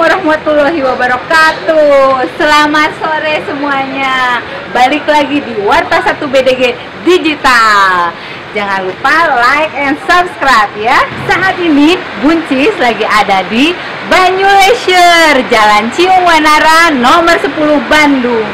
warahmatullahi wabarakatuh. Selamat sore semuanya. Balik lagi di Warta 1 BDG Digital. Jangan lupa like and subscribe ya. Saat ini Buncis lagi ada di Banyu Leisure Jalan Cium Wanara nomor 10 Bandung.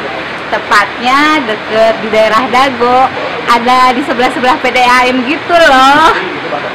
Tepatnya deket di daerah Dago. Ada di sebelah-sebelah PDAM gitu loh.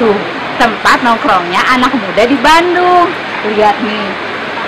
Tuh tempat nongkrongnya anak muda di Bandung lihat nih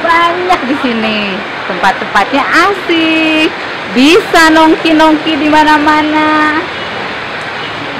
banyak di sini. Tempat-tempatnya asik bisa nongki-nongki di mana-mana.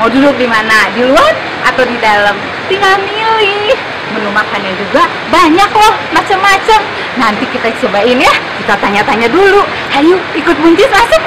Mau duduk di mana? Di luar atau di dalam? Tinggal milih. Menu makannya juga banyak loh macam-macam. Nanti kita cobain ya. Kita tanya-tanya dulu. Ayo ikut buncis masuk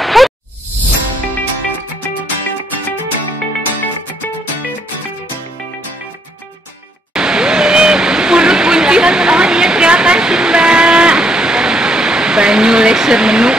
Banyu leisure menu.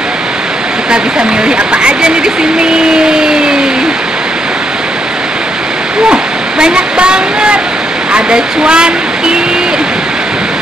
Kita bisa milih apa aja nih di sini. Wah banyak banget. Ada cuanki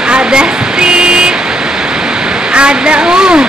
ada steak ada uh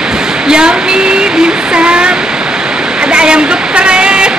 yummy dimsum ada ayam geprek.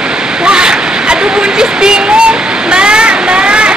Wah aduh buncis bingung mbak mbak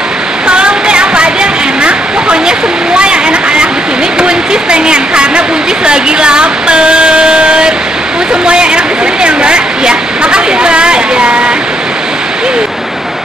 tolong deh apa aja yang enak pokoknya semua yang enak-enak di sini buncis pengen karena buncis lagi lapar. Uh, semua yang enak di sini ya mbak? Ya makasih mbak. Ya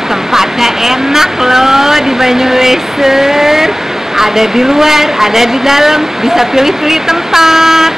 tempatnya enak loh di Banyu Leisure ada di luar ada di dalam. Bisa pilih-pilih tempat.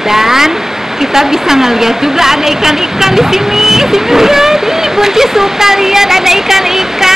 Dan kita bisa ngeliat juga ada ikan-ikan di sini. Sini lihat. Ih buncis suka lihat ada ikan-ikan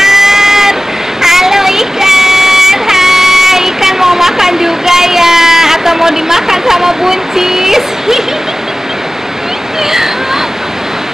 mau dimakan sama buncis.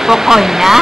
Pokoknya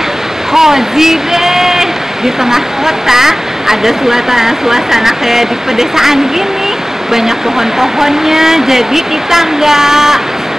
cozy deh. Di tengah kota ada suasana-suasana kayak di pedesaan gini. Banyak pohon-pohonnya jadi kita nggak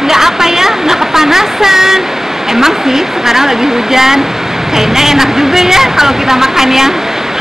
nggak apa ya nggak kepanasan. Emang sih sekarang lagi hujan. Kayaknya enak juga ya kalau kita makan yang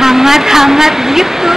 hangat-hangat gitu.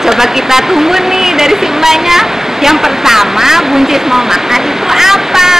Coba kita tunggu nih dari si mbaknya yang pertama buncis mau makan itu apa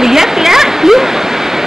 lihat ya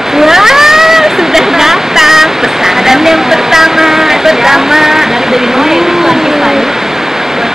Wah, sudah datang pesanan yang pertama. Pertama dari dari mana itu cuanki serayu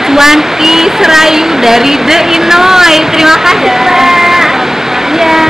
cuanki serayu dari The Inoy. Terima kasih, Mbak. Ya,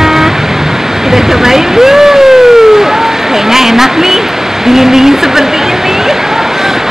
kita cobain dulu. Kayaknya enak nih, dingin-dingin seperti ini.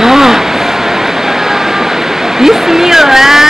Oh. Bismillah.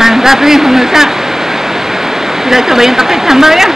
Mantap nih pemirsa. Kita cobain pakai sambal ya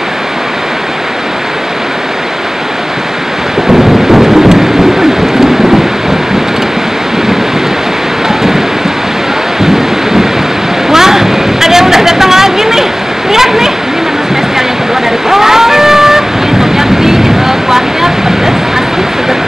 wah ada yang udah datang lagi nih lihat nih ini menu spesial yang kedua dari kita oh ini sopnya di uh, kuahnya pedas asam segar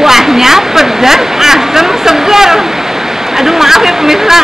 kuahnya pedas asam segar aduh maaf ya pemirsa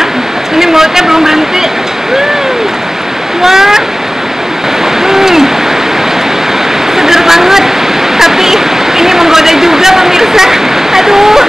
ini mulutnya belum berhenti. Hmm. wah. Hmm. segar banget. Tapi ini menggoda juga pemirsa. Aduh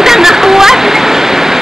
kita nggak kuat.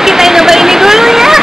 Kita nyoba ini dulu ya.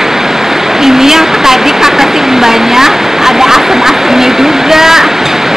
Ini yang tadi kata si mbaknya ada asam-asamnya juga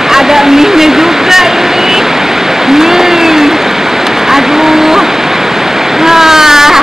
ada mie juga ini hmm aduh wah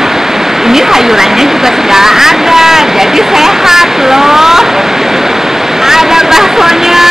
ini sayurannya juga segala ada jadi sehat loh. Ada baksonya.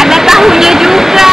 Ada tahunya juga.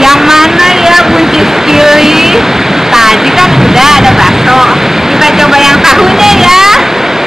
Yang mana ya buncis pilih tadi kan udah ada bakso. Kita coba yang tahunya ya.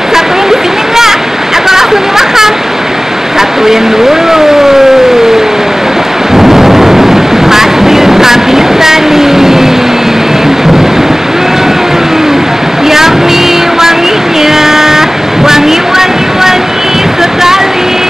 Satuin di sini nggak? Atau langsung dimakan satuin dulu pasti tak bisa nih hmm, yummy wanginya wangi wangi wangi sekali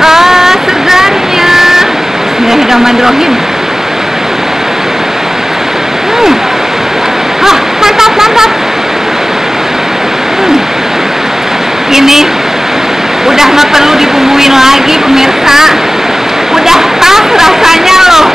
ah segarnya Bismillahirrahmanirrahim. Hmm. ah mantap mantap. Nih udah nggak perlu dibumbuin lagi pemirsa. Udah pas rasanya loh.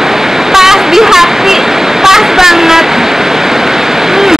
Pas di hati. Pas banget. Hmm.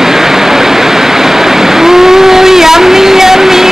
uh yummy yummy.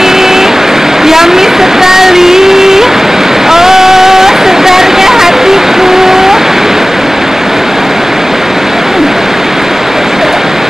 Yummy sekali oh segarnya hatiku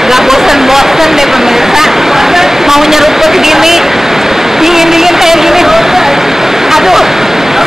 Gak bosen-bosen deh pemirsa Mau nyeruput gini Dingin-dingin kayak gini Aduh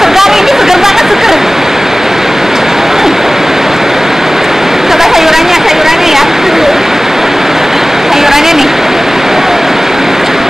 Segar ini segar banget segar Coba sayurannya, sayurannya ya Sayurannya nih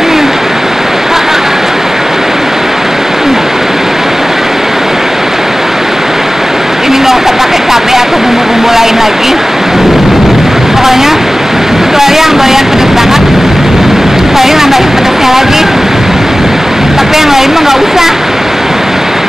Hmm. Ini nggak usah pakai cabai atau bumbu-bumbu lain lagi. Pokoknya kecuali yang doyan pedas banget. Saya nambahin pedasnya lagi. Tapi yang lain mah nggak usah.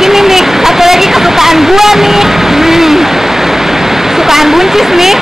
Ini nih satu lagi kesukaan gua nih. Hmm, kesukaan buncis nih.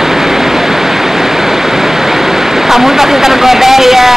Kamu pasti tergoda ya.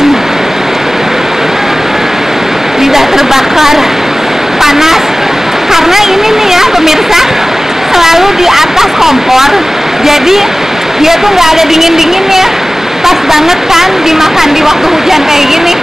Hmm. lidah terbakar. Panas karena ini nih ya pemirsa selalu di atas kompor. Jadi dia tuh nggak ada dingin dinginnya pas banget kan dimakan di waktu hujan kayak gini.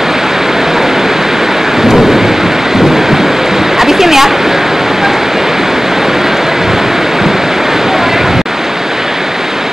Habisin ya.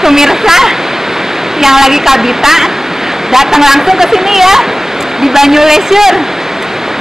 Pemirsa yang lagi kabita datang langsung ke sini ya di Banyu Leisure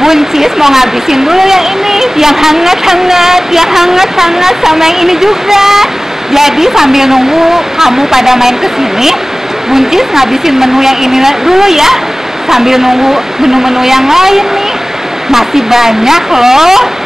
buncis mau ngabisin dulu yang ini. Yang hangat-hangat yang hangat-hangat sama yang ini juga. Jadi sambil nunggu kamu pada main ke sini buncis ngabisin menu yang ini dulu ya. Sambil nunggu menu-menu yang lain nih. Masih banyak loh